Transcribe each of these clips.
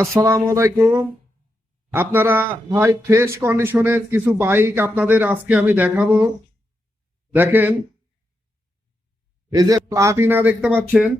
আসসালামু আলাইকুম। আপনারা ভাই ফ্রেশ কন্ডিশনের কিছু বাইক আপনাদের আজকে আমি দেখাবো। দেখেন, এই যে প্লাটিনা দেখতে পাচ্ছেন।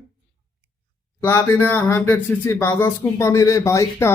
প্লাটিনা হান্ড্রেড সিসি বাজাজ কোম্পানির এই বাইকটা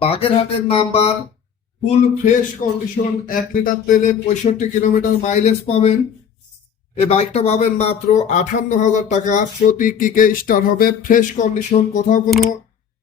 বাগেরহাটের নাম্বার ফুল ফ্রেশ কন্ডিশন এক লিটার তেলে পঁয়ষট্টি কিলোমিটার মাইলেজ পাবেন। এই বাইকটা পাবেন মাত্র আঠান্ন হাজার টাকা। প্রতি কিকে স্টার্ট হবে ফ্রেশ কন্ডিশন কোথাও কোনো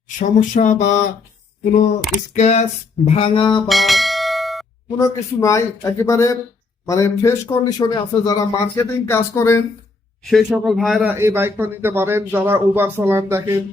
সমস্যা বা কোনো স্ক্র্যাচ, ভাঙা বা কোনো কিছু নাই। একেবারে মানে ফ্রেশ কন্ডিশনে আছে যারা মার্কেটিং কাজ করেন, সেই সকল ভাইরা এই বাইকটা নিতে পারেন। যারা উবার চালান দেখেন,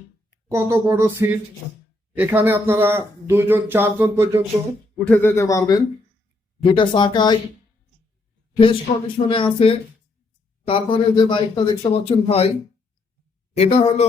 কত বড় সিট এখানে আপনারা দুজন চারজন পর্যন্ত উঠে যেতে পারবেন। দুটা চাকায় ফ্রেশ কন্ডিশনে আছে। তারপরে যে বাইকটা দেখতে পাচ্ছেন ভাই, এটা হলো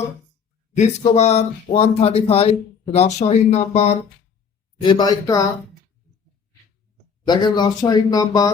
ডিসকভার ওয়ান থার্টি ফাইভ রাজশাহীর নাম্বার এই বাইকটা, দেখেন রাজশাহীর নাম্বার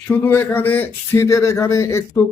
শুধু এখানে সিটের এখানে একটু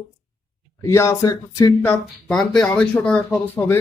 ইয়া আছে, একটু সিটটা বানতে আড়াইশো টাকা খরচ হবে।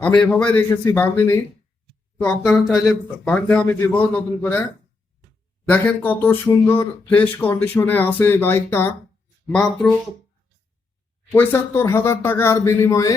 আমি এভাবে রেখেছি বান্ধিনি তো আপনারা চাইলে বাঁধতে আমি দিব নতুন করে। দেখেন কত সুন্দর ফ্রেশ কন্ডিশনে আছে এই বাইকটা। মাত্র পঁচাত্তর হাজার টাকার বিনিময়ে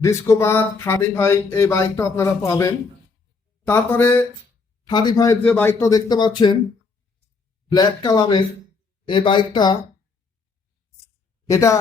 ডিসকভার থার্টি ফাইভ এই বাইকটা আপনারা পাবেন। তারপরে থার্টি ফাইভ যে বাইকটা দেখতে পাচ্ছেন, ব্ল্যাক কালারের, এই বাইকটা, এটা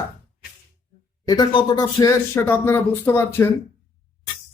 এটা কতটা শেষ সেটা আপনারা বুঝতে পারছেন।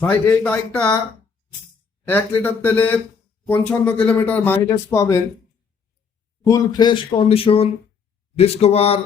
ভাই, এই বাইকটা এক লিটার তেলে পঞ্চান্ন কিলোমিটার মাইলেজ পাবেন। Full fresh condition, Discover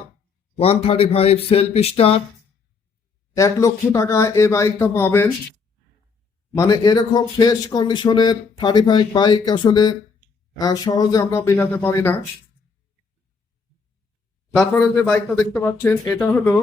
one thirty five self start. এক লক্ষ টাকা এই বাইকটা পাবেন। মানে এরকম ফ্রেশ কন্ডিশনের থার্টি ফাইভ বাইক আসলে সহজে আমরা মেলাতে পারি না। তারপরে যে বাইকটা দেখতে পাচ্ছেন, এটা হলো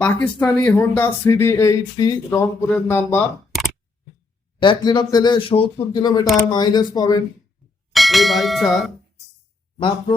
পাকিস্তানি হোন্ডা সিডি এইটটি রংপুরের নাম্বার এক লিটার তেলে সত্তর কিলোমিটার মাইলেজ পাবেন এই বাইকটা মাত্র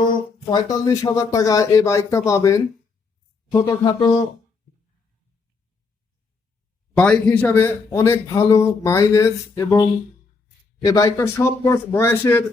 পঁয়তাল্লিশ হাজার টাকায় এই বাইকটা পাবেন। ছোটখাটো বাইক হিসাবে অনেক ভালো মাইলেজ এবং এই বাইকটা সব বয়সের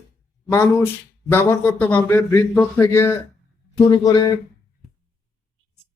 মানুষ ব্যবহার করতে পারবে। বৃদ্ধ থেকে শুরু করে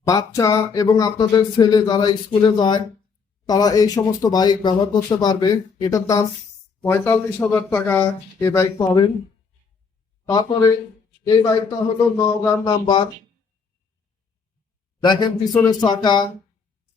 বাচ্চা এবং আপনাদের ছেলে যারা স্কুলে যায়, তারা এই সমস্ত বাইক ব্যবহার করতে পারবে। এটার দাম পঁয়তাল্লিশ হাজার টাকা এই বাইক পাবেন। তারপরে এই বাইকটা হলো নওগাঁ নাম্বার। দেখেন পিছনের চাকা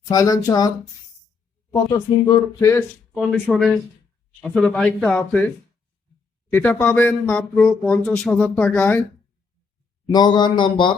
সাইলেন্সার কত সুন্দর ফ্রেশ কন্ডিশনে আসলে বাইকটা আছে। এটা পাবেন মাত্র পঞ্চাশ হাজার টাকায় নওগাঁ নাম্বার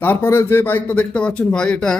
তারপরে যে বাইকটা দেখতে পাচ্ছেন ভাই, এটা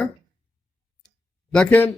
দেখেন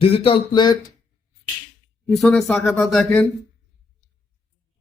ডিজিটাল প্লেট পিছনের চাকাটা দেখেন।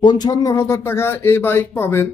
পঞ্চান্ন হাজার টাকায় এই বাইক পাবেন,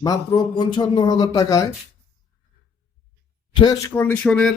মাত্র পঞ্চান্ন হাজার টাকায়। ফ্রেশ কন্ডিশনের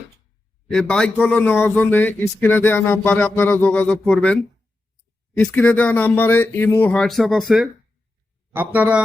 এই বাইকগুলো নেওয়ার জন্য স্ক্রিনে দেওয়া নাম্বারে আপনারা যোগাযোগ করবেন। স্ক্রিনে দেওয়া নাম্বারে ইমো, হোয়াটসঅ্যাপ আছে। আপনারা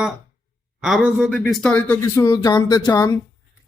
আরও যদি বিস্তারিত কিছু জানতে চান,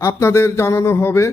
আপনাদের জানানো হবে।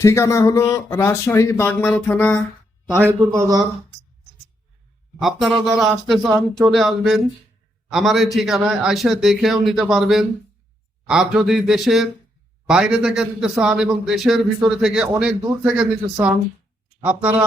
ঠিকানা হলো রাজশাহী, বাগমারা থানা, তাহেরপুর বাজার। আপনারা যারা আসতে চান, চলে আসবেন। আমার এই ঠিকানায় আইসা দেখেও নিতে পারবেন। আর যদি দেশের বাইরে থেকে নিতে চান এবং দেশের ভিতরে থেকে অনেক দূর থেকে নিতে চান, আপনারা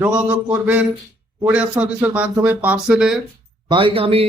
যোগাযোগ করবেন কোরিয়ার সার্ভিসের মাধ্যমে পার্সেলে বাইক আমি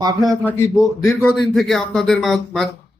পাঠায় থাকি দীর্ঘদিন থেকে আপনাদের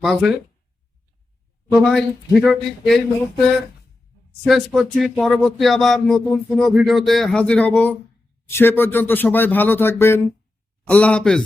মাঝে। তো ভাই, ভিডিওটি এই মুহূর্তে শেষ করছি। পরবর্তী আবার নতুন কোনো ভিডিওতে হাজির হব। সে পর্যন্ত সবাই ভালো থাকবেন। আল্লাহ হাফেজ।